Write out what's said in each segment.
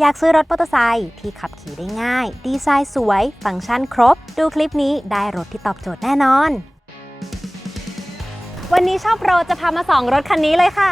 อยากซื้อรถมอเตอร์ไซค์ที่ขับขี่ได้ง่าย ดีไซน์สวย ฟังก์ชันครบ ดูคลิปนี้ได้รถที่ตอบโจทย์แน่นอน วันนี้ชอบโปรจะพามาส่องรถคันนี้เลยค่ะ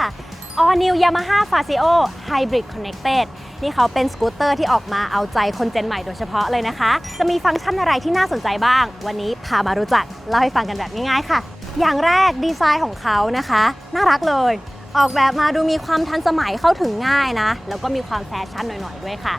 All New Yamaha Fazio Hybrid Connected นี่เขาเป็นสกูตเตอร์ที่ออกมาเอาใจคนเจนใหม่โดยเฉพาะเลยนะคะ จะมีฟังก์ชันอะไรที่น่าสนใจบ้าง วันนี้พามารู้จักเล่าให้ฟังกันแบบง่ายๆค่ะ อย่างแรกดีไซน์ของเขานะคะ น่ารักเลย ออกแบบมาดูมีความทันสมัยเข้าถึงง่ายนะ แล้วก็มีความแฟชั่นหน่อยๆด้วยค่ะ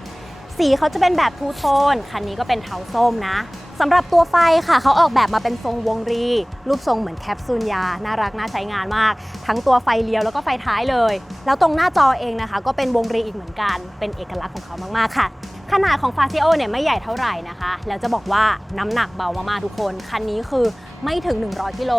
สีเขาจะเป็นแบบทูโทน คันนี้ก็เป็นเทาส้มนะสำหรับตัวไฟค่ะ เขาออกแบบมาเป็นทรงวงรี รูปทรงเหมือนแคปซูลยา น่ารักน่าใช้งานมาก ทั้งตัวไฟเลี้ยวแล้วก็ไฟท้ายเลย แล้วตรงหน้าจอเองนะคะ ก็เป็นวงรีอีกเหมือนกัน เป็นเอกลักษณ์ของเขามากๆค่ะ ขนาดของฟาซิโอเนี่ยไม่ใหญ่เท่าไหร่นะคะ แล้วจะบอกว่าน้ำหนักเบามากๆทุกคน คันนี้คือไม่ถึง 100กิโล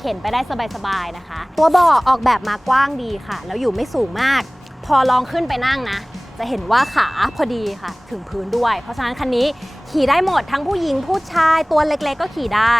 เข็นไปได้สบายๆนะคะ ตัวเบาะออกแบบมากว้างดีค่ะ แล้วอยู่ไม่สูงมาก พอลองขึ้นไปนั่งนะ จะเห็นว่าขาพอดีค่ะ ถึงพื้นด้วย เพราะฉะนั้นคันนี้ขี่ได้หมดทั้งผู้หญิงผู้ชายตัวเล็กๆ ก็ขี่ได้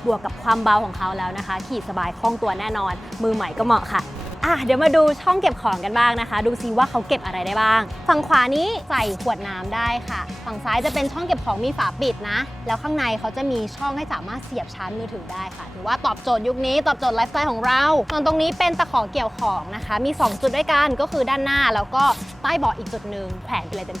บวกกับความเบาของเขาแล้วนะคะ ขี่สบายคล่องตัวแน่นอน มือใหม่ก็เหมาะค่ะ อะเดี๋ยวมาดูช่องเก็บของกันบ้างนะคะ ดูซิว่าเขาเก็บอะไรได้บ้าง ฝั่งขวานี้ใส่ขวดน้ำได้ค่ะ ฝั่งซ้ายจะเป็นช่องเก็บของมีฝาปิดนะ แล้วข้างในเขาจะมีช่องให้สามารถเสียบชาร์จมือถือได้ค่ะ ถือว่าตอบโจทย์ยุคนี้ตอบโจทย์ไลฟ์สไตล์ของเราส่วนตรงนี้เป็นตะขอเกี่ยวของนะคะ มี 2 จุดด้วยกันก็คือด้านหน้าแล้วก็ใต้เบาะอีกจุดหนึ่งแขวนไปเลยเต็ม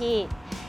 ที่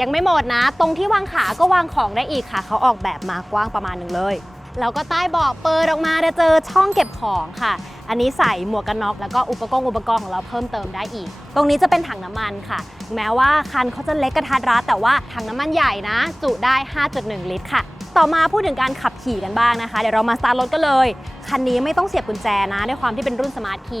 ยังไม่หมดนะ ตรงที่วางขาก็วางของได้อีกค่ะ เขาออกแบบมากว้างประมาณหนึ่งเลย แล้วก็ใต้เบาะเปิดออกมาจะเจอช่องเก็บของค่ะ อันนี้ใส่หมวกกันน็อกแล้วก็อุปกรณ์อุปกรณ์ของเราเพิ่มเติมได้อีก ตรงนี้จะเป็นถังน้ำมันค่ะ แม้ว่าคันเขาจะเล็กกระทัดรัดแต่ว่าถังน้ำมันใหญ่นะ จุได้ 5.1 ลิตรค่ะต่อมาพูดถึงการขับขี่กันบ้างนะคะ เดี๋ยวเรามาสตาร์ทรถกันเลย คันนี้ไม่ต้องเสียบกุญแจนะด้วยความที่เป็นรุ่นสมาร์ทคี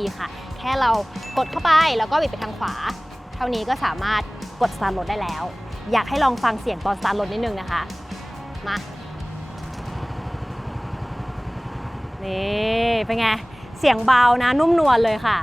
ย์ค่ะ แค่เรากดเข้าไปแล้วก็บิดไปทางขวา เท่านี้ก็สามารถกดสตาร์ทรถได้แล้ว อยากให้ลองฟังเสียงตอนสตาร์ทรถนิดนึงนะคะ มา นี่เป็นไง เสียงเบานะนุ่มนวลเลยค่ะ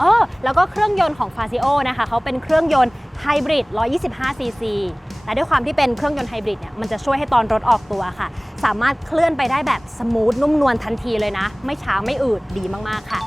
เออแล้วก็เครื่องยนต์ของ f a ซิโอนะคะเขาเป็นเครื่องยนต์ไฮบริด 125 ซีซีและด้วยความที่เป็นเครื่องยนต์ไฮบริดเนี่ยมันจะช่วยให้ตอนรถออกตัวค่ะ สามารถเคลื่อนไปได้แบบสมูทนุ่มนวลทันทีเลยนะ ไม่ช้าไม่อืดดีมากๆค่ะ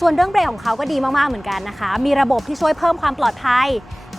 ส่วนเรื่องเบรกของเขาก็ดีมากๆเหมือนกันนะคะ มีระบบที่ช่วยเพิ่มความปลอดภัย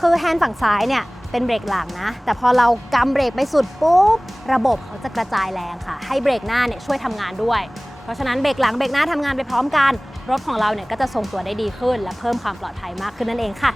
คือแฮนด์ฝั่งซ้ายเนี่ยเป็นเบรกหลังนะ แต่พอเรากำเบรกไปสุดปุ๊บระบบเขาจะกระจายแรงค่ะ ให้เบรกหน้าเนี่ยช่วยทำงานด้วย เพราะฉะนั้นเบรกหลังเบรกหน้าทำงานไปพร้อมกัน รถของเราเนี่ยก็จะทรงตัวได้ดีขึ้น และเพิ่มความปลอดภัยมากขึ้นนั่นเองค่ะ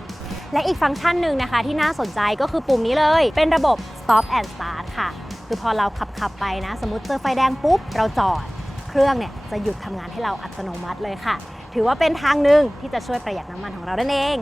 และอีกฟังก์ชันหนึ่งนะคะ ที่น่าสนใจก็คือปุ่มนี้เลย เป็นระบบ stop and start ค่ะ คือพอเราขับขับไปนะ สมมติเจอไฟแดงปุ๊บเราจอด เครื่องเนี่ยจะหยุดทำงานให้เราอัตโนมัติเลยค่ะ ถือว่าเป็นทางหนึ่งที่จะช่วยประหยัดน้ำมันของเรานั่นเอง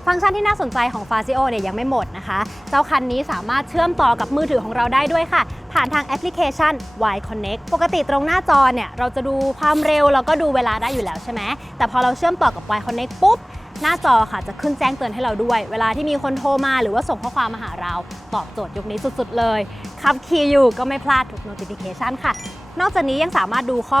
ฟังก์ชันที่น่าสนใจของ f a ซิโอเนี่ยยังไม่หมดนะคะ เจ้าคันนี้สามารถเชื่อมต่อกับมือถือของเราได้ด้วยค่ะ ผ่านทางแอปพลิเคชัน Y Connect ปกติตรงหน้าจอเนี่ยเราจะดูความเร็วแล้วก็ดูเวลาได้อยู่แล้วใช่ไหมแต่พอเราเชื่อมต่อกับ Y Connect ปุ๊บหน้าจอค่ะจะขึ้นแจ้งเตือนให้เราด้วย เวลาที่มีคนโทรมาหรือว่าส่งข้อความมาหาเรา ตอบโจทย์ยุคนี้สุดๆเลย ขับขี่อยู่ก็ไม่พลาดทุก notification ค่ะ นอกจากนี้ยังสามารถดูข้อ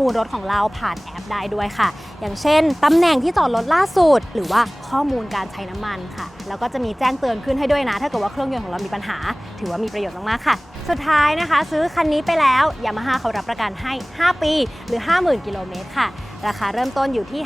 มูลรถของเราผ่านแอปได้ด้วยค่ะ อย่างเช่นตำแหน่งที่จอดรถล่าสุด หรือว่าข้อมูลการใช้น้ำมันค่ะ แล้วก็จะมีแจ้งเตือนขึ้นให้ด้วยนะ ถ้าเกิดว่าเครื่องยนต์ของเรามีปัญหา ถือว่ามีประโยชน์มากๆค่ะ สุดท้ายนะคะ ซื้อคันนี้ไปแล้วยามาฮ่าเขารับประกันให้ 5 ปี หรือ 50,000 กิโลเมตรค่ะ ราคาเริ่มต้นอยู่ที่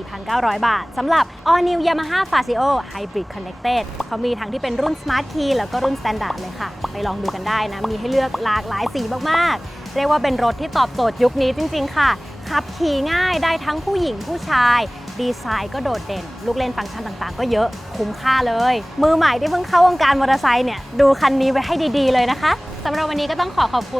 54,900 บาทสำหรับ All New Yamaha Fazio Hybrid Connected เขามีทั้งที่เป็นรุ่น Smart Key แล้วก็รุ่น Standard เลยค่ะ ไปลองดูกันได้นะ มีให้เลือกหลากหลายสีมากๆ เรียกว่าเป็นรถที่ตอบโจทย์ยุคนี้จริง ๆ ค่ะ ขับขี่ง่ายได้ทั้งผู้หญิงผู้ชาย ดีไซน์ก็โดดเด่น ลูกเล่นฟังก์ชันต่างๆ ก็เยอะคุ้มค่าเลย มือใหม่ที่เพิ่งเข้าวงการมอเตอร์ไซค์เนี่ยดูคันนี้ไว้ให้ดีๆเลยนะคะสำหรับวันนี้ก็ต้องขอขอบคุ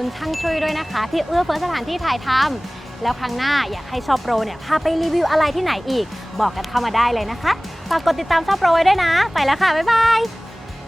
ณช่างช่วยด้วยนะคะ ที่เอื้อเฟื้อสถานที่ถ่ายทำแล้วครั้งหน้าอยากให้ชอบโปรเนี่ยพาไปรีวิวอะไรที่ไหนอีก บอกกันเข้ามาได้เลยนะคะ ฝากกดติดตามชอบโปรไว้ด้วยนะ ไปแล้วค่ะ บ๊ายบาย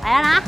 ไปแล้วนะ